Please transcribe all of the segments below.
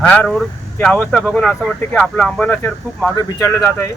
ह्या रोडची अवस्था बघून असं वाटतं की आपलं अंबरनाथ शहर खूप मागे बिचारलं जात आहे.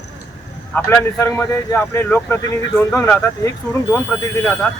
आपल्या निसर्गमध्ये जे आपले लोकप्रतिनिधी दोन दोन राहतात एक सोडून दोन प्रतिनिधी राहतात.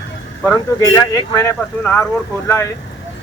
परंतु गेल्या एक महिन्यापासून हा रोड खोदला आहे.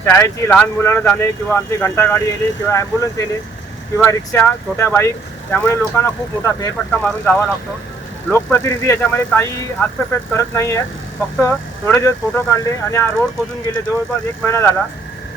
शाळेची लहान मुलांना जाणे किंवा आमची घंटागाडी येणे किंवा ॲम्ब्युलन्स येणे किंवा रिक्षा छोट्या बाईक त्यामुळे लोकांना खूप मोठा फेरफटका मारून जावा लागतो. लोकप्रतिनिधी याच्यामध्ये काही हस्तक्षेप करत नाही आहेत फक्त थोडे दिवस फोटो काढले आणि हा रोड खोदून गेले. जवळपास एक महिना झाला.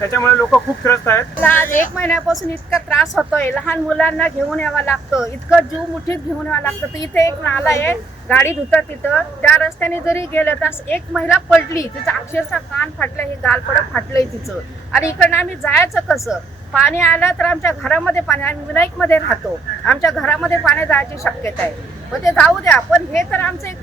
त्याच्यामुळे लोक खूप त्रस्त आहेत. आज एक महिन्यापासून इतका त्रास होतोय. लहान मुलांना घेऊन यावं लागतं. इतकं जीव मुठीत घेऊन यावं लागतं. तर इथे एक नाला आहे. गाडी धुतात तिथं. त्या रस्त्याने जरी गेलं तर एक महिला पडली. तिचं अक्षरशः कान फाटलं हे गालपडं फाटलंय तिचं. आणि इकडनं आम्ही जायचं कसं? पाणी आलं तर आमच्या घरामध्ये पाणी. आम्ही विनायकमध्ये राहतो. आमच्या घरामध्ये पाणी जायची शक्यता आहे. मग ते जाऊ द्या. पण हे तर आमचं एक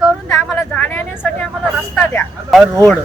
करून द्या. आम्हाला जाण्या येण्यासाठी आम्हाला रस्ता द्या. रोड.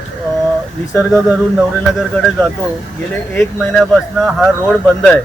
निसर्ग करून नवरेनगरकडे जातो. गेले एक महिन्यापासून हा रोड बंद आहे.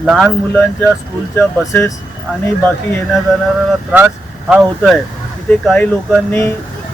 लहान मुलांच्या स्कूलच्या बसेस आणि बाकी येण्या जाणारा त्रास हा होत आहे तिथे काही लोकांनी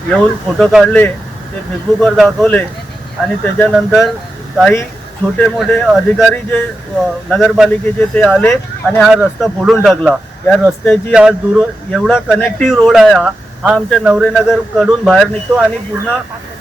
येऊन फोटो काढले ते फेसबुकवर दाखवले आणि त्याच्यानंतर काही छोटे मोठे अधिकारी जे नगरपालिकेचे ते आले आणि हा रस्ता फोडून टाकला. या रस्त्याची आज दूर एवढा कनेक्टिव्ह रोड आहे हा हा आमच्या नवरेनगरकडून बाहेर निघतो आणि पूर्ण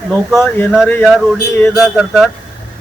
लोक येणारे या रोडनी ये जा करतात.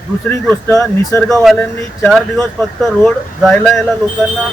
दुसरी गोष्ट निसर्गवाल्यांनी चार दिवस फक्त रोड जायला यायला लोकांना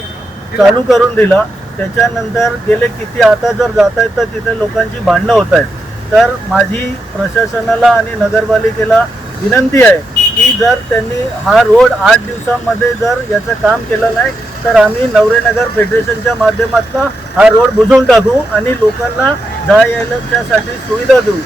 चालू करून दिला. त्याच्यानंतर गेले किती आता जर जात आहेत तर तिथे लोकांची भांडणं होत आहेत. तर माझी प्रशासनाला आणि नगरपालिकेला विनंती आहे की जर त्यांनी हा रोड आठ दिवसामध्ये जर याचं काम केलं नाही तर आम्ही नवरेनगर फेडरेशनच्या माध्यमातून हा रोड बुजवून टाकू आणि लोकांना जा यायला त्यासाठी सुविधा देऊ.